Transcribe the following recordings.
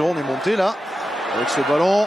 On est monté là, avec ce ballon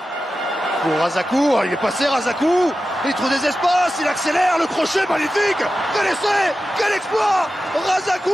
pour Razakou. Il est passé, Razakou. Il trouve des espaces, il accélère, le crochet magnifique. Quel essai, quel exploit Razakou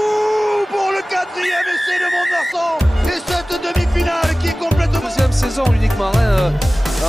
pour le quatrième essai de Mont-Marsan. Et cette demi-finale qui est complètement... Deuxième saison uniquement, hein, euh,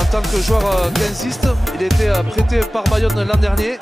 en tant que joueur euh. Il était euh, prêté par Bayonne l'an dernier.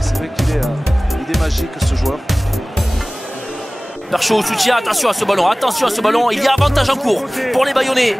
C'est vrai qu'il est, euh, il est magique ce joueur. Perchaud au soutien, attention à ce ballon, attention à ce ballon, il y a avantage en cours pour les Bayonnais.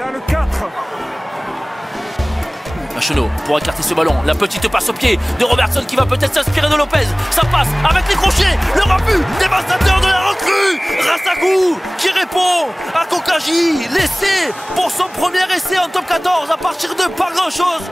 Machenot pour écarter ce ballon, la petite passe au pied de Robertson qui va peut-être s'inspirer de Lopez. Ça passe avec les crochets, le rabu dévastateur de la recrue. Rassakou qui répond à Kokaji, l'essai pour son premier essai en top 14 à partir de pas grand chose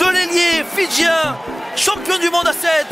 de l'ailier fidjien, champion du monde à 7,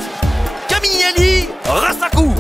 Camille Rassakou.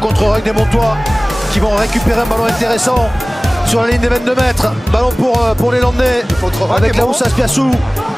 Contre-règle des Montois qui vont récupérer un ballon intéressant sur la ligne des 22 mètres. Ballon pour, euh, pour les Landais avec la Moussa Spiassou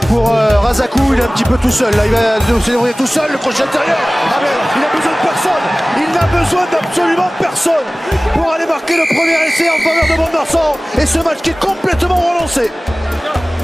pour euh, Razakou. Il est un petit peu tout seul. Là, il va se débrouiller tout seul. Le crochet intérieur. Ah, il a besoin de personne. Il n'a besoin d'absolument personne pour aller marquer le premier essai en faveur de Mont-Marsan. Et ce match qui est complètement relancé.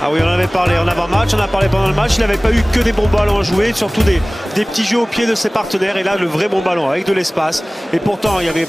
Ah oui, on en avait parlé en avant-match, on a parlé pendant le match. Il n'avait pas eu que des bons ballons à jouer, surtout des, des petits jeux au pied de ses partenaires. Et là, le vrai bon ballon avec de l'espace. Et pourtant, il y avait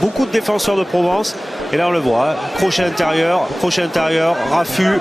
beaucoup de défenseurs de Provence. Et là, on le voit. hein. Crochet intérieur, crochet intérieur, raffut.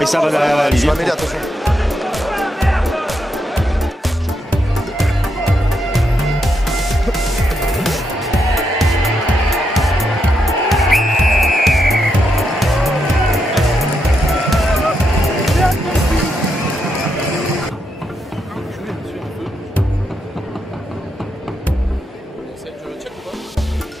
Et ça va derrière la ligne.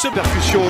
Ce percussion.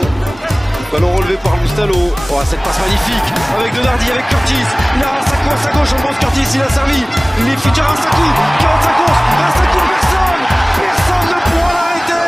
Ballon relevé par Gustalo. Oh, cette passe magnifique. Avec Donardi, avec Curtis. Il a Rassakou à sa gauche. On pense Curtis, il a servi. Il est futur Rassakou. 45 courses. Rassakou, personne. Personne ne pourra l'arrêter.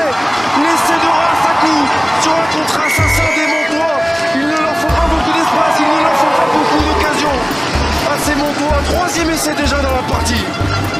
L'essai de Rassakou sur un contre assassin des Montois. Il ne leur faudra beaucoup d'espace. Il ne leur faudra beaucoup d'occasions. À ces Montois. Troisième essai déjà dans la partie.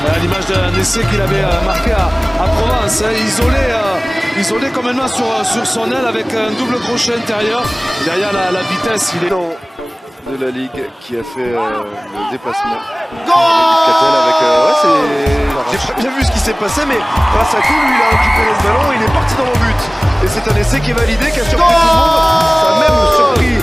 À l'image d'un essai qu'il avait euh, marqué à, à Provence, hein, isolé, euh, isolé complètement sur, euh, sur son aile avec un double crochet intérieur. Derrière la, la vitesse, il est. de la Ligue qui a fait euh, le déplacement. Avec. euh, ouais, J'ai pas bien vu ce qui s'est passé, mais Rassakou, lui, il a récupéré le ballon, il est parti dans le but. Et c'est un essai qui est validé, qui a surpris tout le monde. Ça a même surpris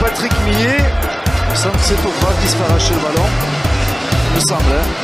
Patrick Millet. Il me semble que c'est qui se fait arracher le ballon. Il me semble. hein.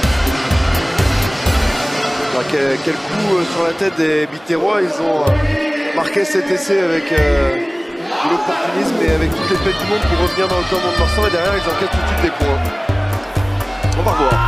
Ah, quel, quel coup euh, sur la tête des Biterrois. Ils ont euh, marqué cet essai avec euh, de l'opportunisme et avec toutes les peines du monde pour revenir dans le camp de Marsan. Et derrière, ils encaissent tout de suite des points. On va revoir. Ah,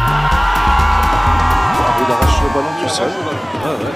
il arrache le ballon tout seul. Ouais, ouais.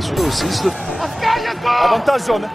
Celui-là aussi, le Avantage jaune.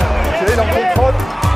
Ok, il en contrôle. Plaquage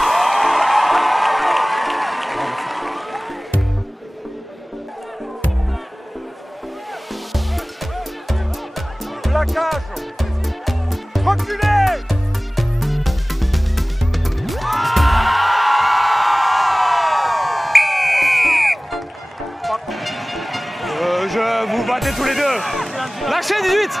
Lâchez 18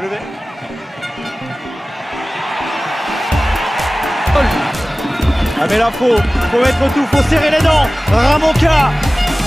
Levez. Ah mais là faut, faut mettre tout, faut serrer les dents. Ramonka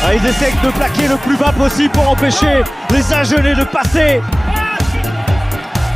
ah, Ils essaient de plaquer le plus bas possible pour empêcher les Agenais de passer.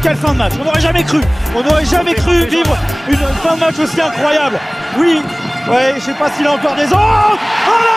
Quelle fin de match On n'aurait jamais cru. On n'aurait jamais cru vivre une fin de match aussi incroyable. Oui, ouais, je sais pas s'il a encore des ondes. Oh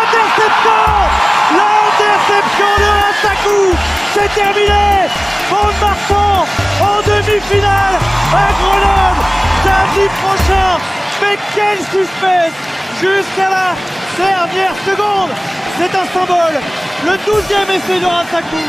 C'est terminé Mont-Marsan en demi-finale à Grenoble samedi prochain Mais quel suspense jusqu'à la dernière seconde C'est un symbole. Le douzième essai de Rasakou.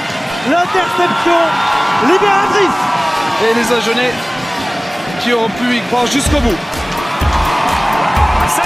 L'interception libératrice. Et les Agenais qui ont pu y croire jusqu'au bout. 7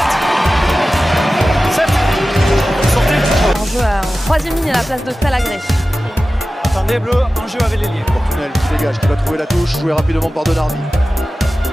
7 En jeu à- en troisième ligne à la place de Talagré. Attendez, bleu, en jeu avec l'ailier. Fortunel qui dégage, qui va trouver la touche, joué rapidement par Donardi.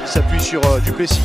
Il s'appuie sur euh, Duplessis.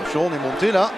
Attention, on est monté là,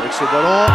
avec ce ballon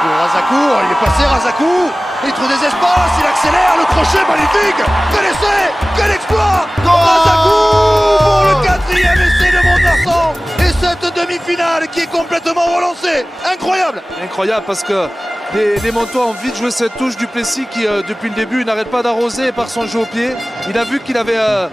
pour Razakou. Il est passé, Razakou. Il trouve des espaces, il accélère, le crochet magnifique. Quel essai, quel exploit Razakou pour le quatrième essai de Mont-Marsan. Et cette demi-finale qui est complètement relancée. Incroyable Incroyable parce que les, les ont vite joué cette touche du Plessis qui euh, depuis le début n'arrête pas d'arroser par son jeu au pied. Il a vu qu'il avait, euh,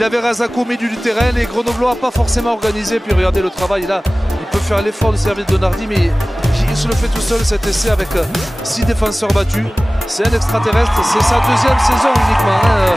avait Razako au milieu du terrain. Les Grenoblois pas forcément organisé. Puis regardez le travail là. Il peut faire l'effort de servir Donardi mais il, se le fait tout seul cet essai avec euh, six défenseurs battus. C'est un extraterrestre. C'est sa deuxième saison uniquement hein,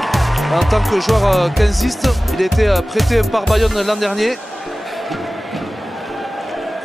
euh, en tant que joueur 15 Il a été prêté par Bayonne l'an dernier.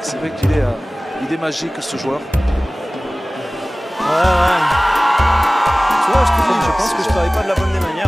C'est vrai qu'il est, est magique ce joueur. Ouais. Tu vois, je te dis, je pense que je travaille pas de la bonne des manières.